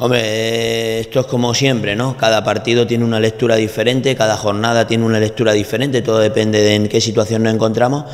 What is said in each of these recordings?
Hombre, esto es como siempre, ¿no? Cada partido tiene una lectura diferente, cada jornada tiene una lectura diferente, todo depende de en qué situación nos encontramos.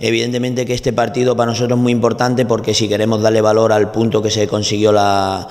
Evidentemente que este partido para nosotros es muy importante porque si queremos darle valor al punto que se consiguió la,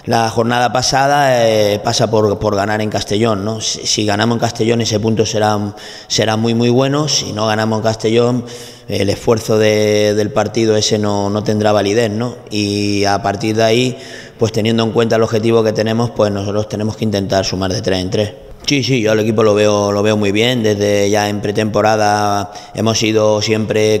jornada pasada eh, pasa por, ganar en Castellón. ¿no? Si, ganamos en Castellón ese punto será, será muy muy bueno, si no ganamos en Castellón el esfuerzo del partido ese no, no, tendrá validez. ¿no? Y a partir de ahí, pues teniendo en cuenta el objetivo que tenemos, pues nosotros tenemos que intentar sumar de tres en tres. Sí, sí, yo al equipo lo veo, lo veo muy bien. Desde ya en pretemporada hemos ido siempre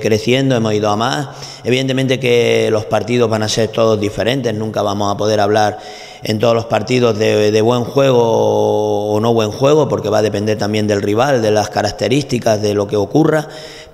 creciendo, hemos ido a más. Evidentemente que los partidos van a ser todos diferentes, nunca vamos a poder hablar en todos los partidos de, de, buen juego o no buen juego, porque va a depender también del rival, de las características, de lo que ocurra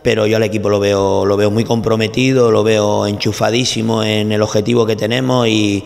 pero yo al equipo lo veo, lo veo muy comprometido, lo veo enchufadísimo en el objetivo que tenemos y,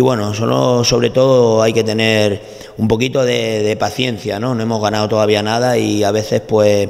bueno, solo, sobre todo hay que tener un poquito de, paciencia, ¿no? No hemos ganado todavía nada y a veces pues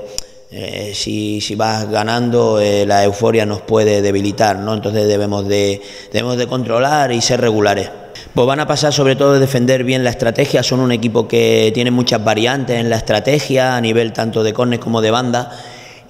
eh, si, si, vas ganando eh, la euforia nos puede debilitar, ¿no? Entonces debemos de, debemos de controlar y ser regulares. Pues van a pasar sobre todo de defender bien la estrategia, son un equipo que tiene muchas variantes en la estrategia a nivel tanto de córner como de banda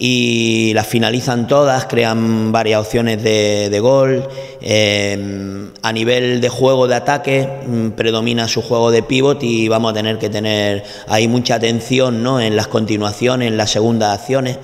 y las finalizan todas, crean varias opciones de, gol. Em, a nivel de juego de ataque mm, predomina su juego de pivot y vamos a tener que tener ahí mucha atención ¿no? en las continuaciones, en las segundas acciones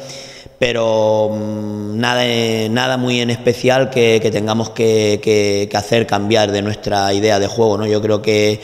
pero mm, nada, nada muy en especial que, tengamos que, que, hacer cambiar de nuestra idea de juego. ¿no? Yo creo que,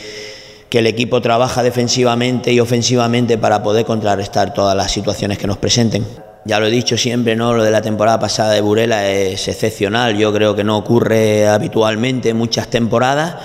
que el equipo trabaja defensivamente y ofensivamente para poder contrarrestar todas las situaciones que nos presenten. Ya lo he dicho siempre, ¿no? Lo de la temporada pasada de Burela es excepcional. Yo creo que no ocurre habitualmente en muchas temporadas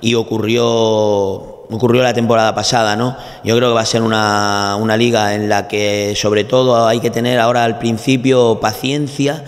y ocurrió, ocurrió la temporada pasada, ¿no? Yo creo que va a ser una, una liga en la que sobre todo hay que tener ahora al principio paciencia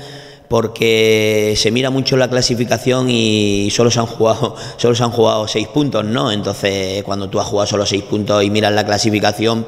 porque se mira mucho la clasificación y solo se han jugado solo se han jugado seis puntos, ¿no? Entonces, cuando tú has jugado solo seis puntos y miras la clasificación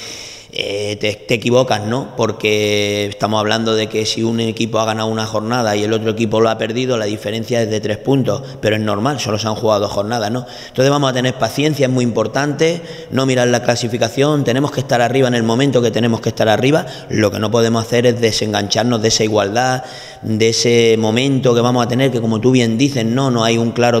eh, te, equivocas, ¿no? Porque estamos hablando de que si un equipo ha ganado una jornada y el otro equipo lo ha perdido, la diferencia es de tres puntos, pero es normal, solo se han jugado dos jornadas, ¿no? Entonces vamos a tener paciencia, es muy importante, no mirar la clasificación, tenemos que estar arriba en el momento que tenemos que estar arriba, lo que no podemos hacer es desengancharnos de esa igualdad, de ese momento que vamos a tener, que como tú bien dices, no, no hay un claro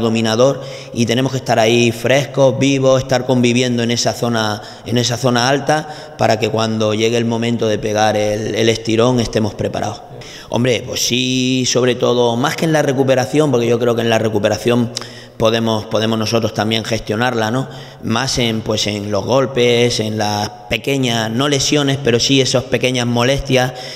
dominador y tenemos que estar ahí frescos, vivos, estar conviviendo en esa zona, en esa zona alta para que cuando llegue el momento de pegar el, estirón estemos preparados. Hombre, pues sí, sobre todo, más que en la recuperación, porque yo creo que en la recuperación podemos, podemos nosotros también gestionarla, ¿no? Más en, pues en los golpes, en las pequeñas, no lesiones, pero sí esas pequeñas molestias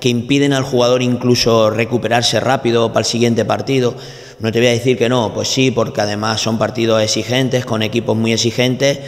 que impiden al jugador incluso recuperarse rápido para el siguiente partido. No te voy a decir que no, pues sí, porque además son partidos exigentes, con equipos muy exigentes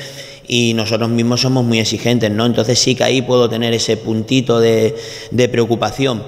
y nosotros mismos somos muy exigentes, ¿no? Entonces sí que ahí puedo tener ese puntito de, de preocupación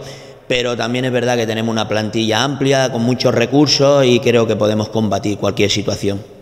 pero también es verdad que tenemos una plantilla amplia, con muchos recursos y creo que podemos combatir cualquier situación.